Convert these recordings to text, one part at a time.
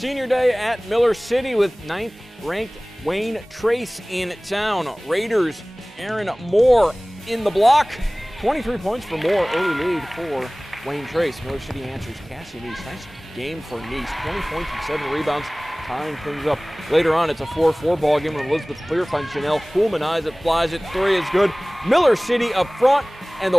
Senior day at Miller City with ninth ranked Wayne Trace in town. Raiders Aaron Moore in the block. 23 points for Moore, early lead for Wayne Trace. Miller City answers Cassie Neese. Nice game for Neese. 20 points and 7 rebounds, tying things up. Later on, it's a 4-4 ball game when Elizabeth Clear finds Janelle Pullman eyes it, flies it, three is good. Miller City up front, and the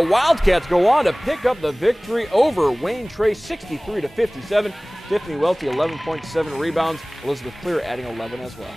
Wildcats go on to pick up the victory over Wayne Trace 63 to 57. Tiffany Welty 11.7 rebounds, Elizabeth Clear adding 11 as well.